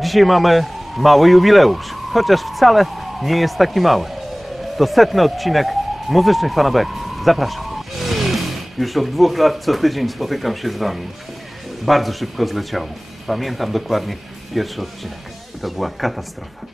Dzisiaj mamy mały jubileusz, chociaż wcale nie jest taki mały. To setny odcinek muzycznych fanaberii. Zapraszam. Już od dwóch lat co tydzień spotykam się z Wami. Bardzo szybko zleciało. Pamiętam dokładnie pierwszy odcinek. To była katastrofa.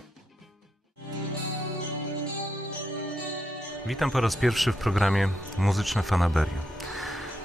Witam po raz pierwszy w programie Muzyczne Fanaberie.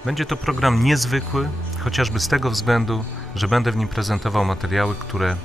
Będzie to program niezwykły, chociażby z tego względu, że będę w nim prezentował materiały, które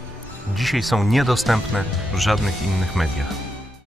dzisiaj są niedostępne w żadnych innych mediach.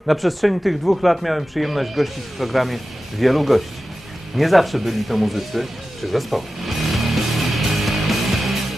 Na przestrzeni tych dwóch lat miałem przyjemność gościć w programie wielu gości. Nie zawsze byli to muzycy czy zespoły.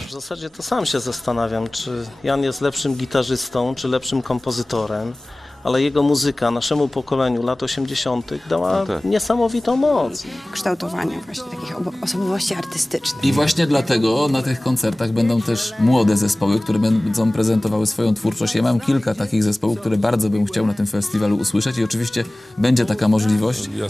W zasadzie to sam się zastanawiam, czy Jan jest lepszym gitarzystą, czy lepszym kompozytorem, ale jego muzyka naszemu pokoleniu lat 80. dała No tak. niesamowitą moc. kształtowania właśnie takich obo- osobowości artystycznych. I właśnie dlatego na tych koncertach będą też młode zespoły, które będą prezentowały swoją twórczość. Ja mam kilka takich zespołów, które bardzo bym chciał na tym festiwalu usłyszeć i oczywiście będzie taka możliwość. Ja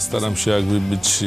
staram się jakby być e,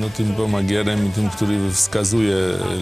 no, tym pomagierem i tym, który wskazuje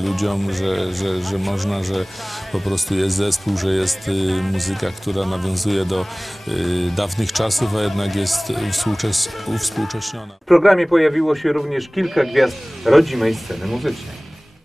ludziom, że, że, że można, że po prostu jest zespół, że jest e, muzyka, która nawiązuje do e, dawnych czasów, a jednak jest współczes, uwspółcześniona. W programie pojawiło się również kilka gwiazd rodzimej sceny muzycznej.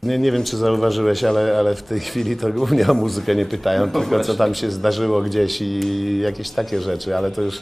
Nie, nie wiem, czy zauważyłeś, ale, ale w tej chwili to głównie o muzykę nie pytają, tylko co tam się zdarzyło gdzieś i jakieś takie rzeczy, ale to już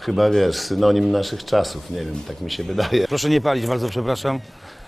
chyba, wiesz, synonim naszych czasów, nie wiem, tak mi się wydaje. Proszę nie palić, bardzo przepraszam.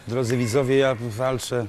Drodzy widzowie, ja walczę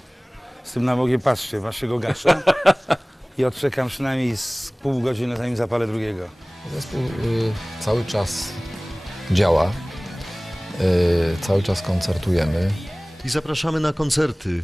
z tym nałogiem, patrzcie, waszego gasza i odczekam przynajmniej z pół godziny, zanim zapalę drugiego. Zespół y, cały czas działa, y, cały czas koncertujemy. I zapraszamy na koncerty.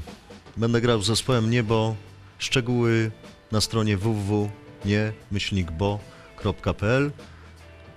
Będę grał z zespołem Niebo. Szczegóły na stronie www.nie-bo.pl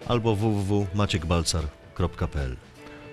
albo www.maciekbalcar.pl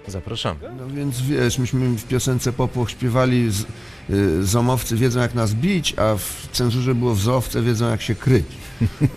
Zapraszamy. No więc wiesz, myśmy w piosence Popłoch śpiewali z, y, Zomowcy wiedzą jak nas bić, a w cenzurze było Wzowce wiedzą jak się kryć.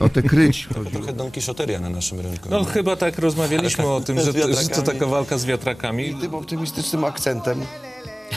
O te kryć chodzi. Trochę Don Kiszoteria na naszym rynku. No chyba tak rozmawialiśmy o tym, że, to- że to taka walka z wiatrakami. tym optymistycznym akcentem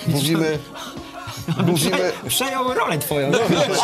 mówimy, mówimy, Przejął rolę twoją.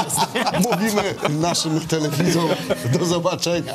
mówimy naszym telewizom do zobaczenia.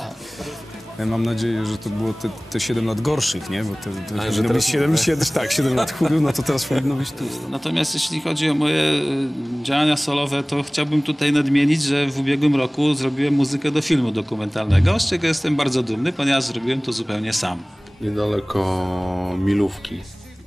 Mam nadzieję, że to było te, te 7 lat gorszych, nie? Bo te, te, A, że teraz być 7, mówię. 7, tak, 7 lat chudych, no to teraz powinno być tu. Natomiast jeśli chodzi o moje y, działania solowe, to chciałbym tutaj nadmienić, że w ubiegłym roku zrobiłem muzykę do filmu dokumentalnego, z czego jestem bardzo dumny, ponieważ zrobiłem to zupełnie sam. niedaleko Milówki.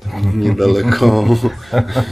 Niedaleko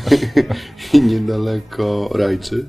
i niedaleko Rajczy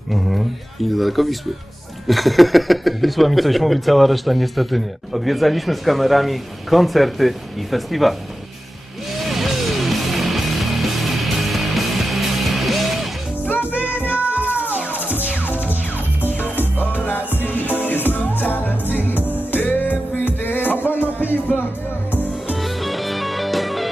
i niedaleko Wisły. Wisła mi coś mówi, cała reszta niestety nie. Odwiedzaliśmy z kamerami koncerty i festiwale.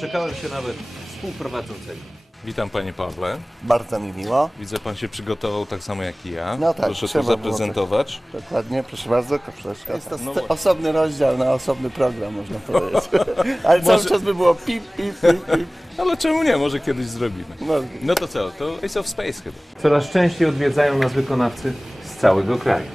Doczekałem się nawet współprowadzącego. Witam panie Pawle. Bardzo mi miło. Widzę, pan się przygotował tak samo jak i ja. No tak, Proszę to trzeba było zaprezentować. Dokładnie, proszę bardzo, koszuleczka. Jest to No właśnie. osobny rozdział na osobny program, można powiedzieć. Ale cały Może- czas by było pip, pip, pip, pip. Ale czemu nie? Może kiedyś zrobimy. No, No to co? To Ace of Space chyba. Coraz częściej odwiedzają nas wykonawcy z całego kraju.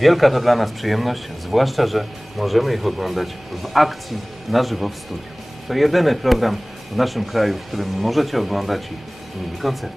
Wielka to dla nas przyjemność, zwłaszcza, że możemy ich oglądać w akcji na żywo w studiu. To jedyny program w naszym kraju, w którym możecie oglądać ich mini koncerty.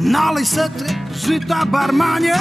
Nalej setek żyta barmanie,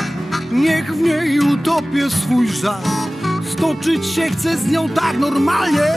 niech w niej utopię swój żal. Stoczyć się chcę z nią tak normalnie,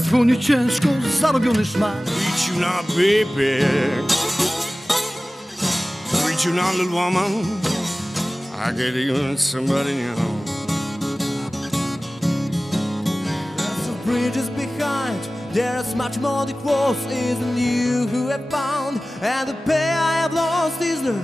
dzwonię ciężko zarobiony szmal. Reach you now, Reach you now, little woman. I get you somebody new. bridges behind There's much more the cross isn't you who have found, and the pain I have lost is there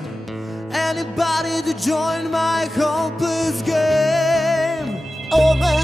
anybody to join my hopeless game. Oh, Overcome.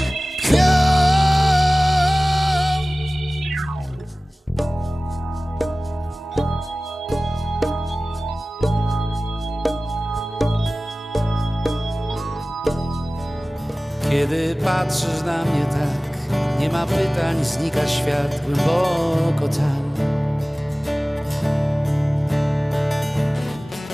Patrzysz na mnie tak, nie ma pytań, znika świat głęboko tam.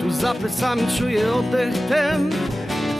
Tu za plecami czuję oddech ten.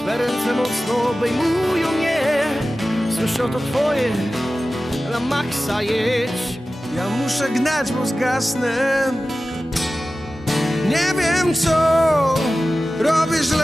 Twe ręce mocno obejmują mnie. Słyszę to twoje Na maksa jedź. Ja muszę gnać, bo zgasnę. Nie wiem co robię źle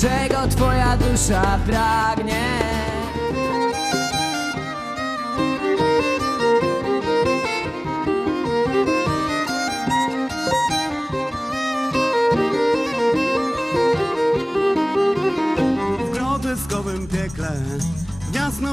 czego twoja dusza pragnie.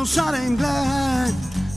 W jasno-szarej mgle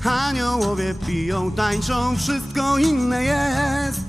Aniołowie piją, tańczą Wszystko inne jest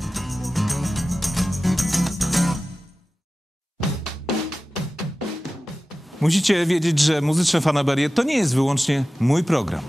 Musicie wiedzieć, że Muzyczne Fanaberie to nie jest wyłącznie mój program.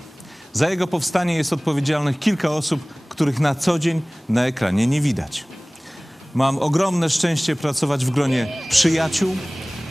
Za jego powstanie jest odpowiedzialnych kilka osób, których na co dzień na ekranie nie widać. Mam ogromne szczęście pracować w gronie przyjaciół,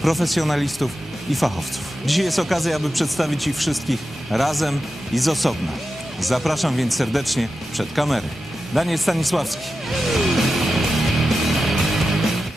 profesjonalistów i fachowców. Dzisiaj jest okazja, aby przedstawić ich wszystkich razem i z osobna. Zapraszam więc serdecznie przed kamery. Daniel Stanisławski.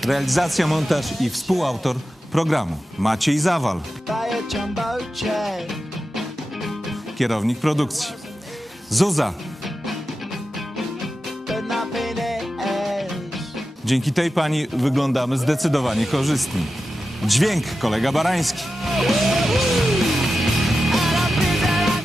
Realizacja, montaż i współautor programu Maciej Zawal. Kierownik produkcji. Zuza. Dzięki tej pani wyglądamy zdecydowanie korzystnie. Dźwięk kolega Barański.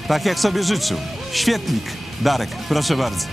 Tak jak sobie życzył. Świetlik Darek, proszę bardzo.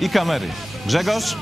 I kamery. Grzegorz.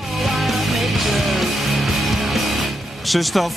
Krzysztof.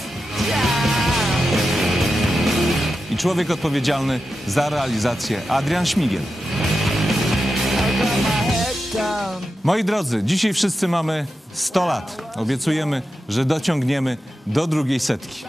I człowiek odpowiedzialny za realizację Adrian Śmigiel. Moi drodzy, dzisiaj wszyscy mamy 100 lat. Obiecujemy, że dociągniemy do drugiej setki.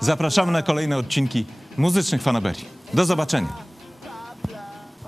Zapraszamy na kolejne odcinki muzycznych fanaberii. Do zobaczenia.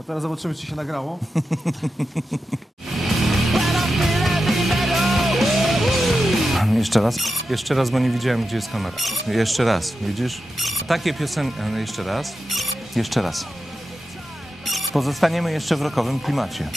A teraz zobaczymy, czy się nagrało. Jeszcze raz. Jeszcze raz, bo nie widziałem, gdzie jest kamera. Jeszcze raz, widzisz? Takie piosenki. e, Jeszcze raz. Jeszcze raz. Pozostaniemy jeszcze w rokowym klimacie.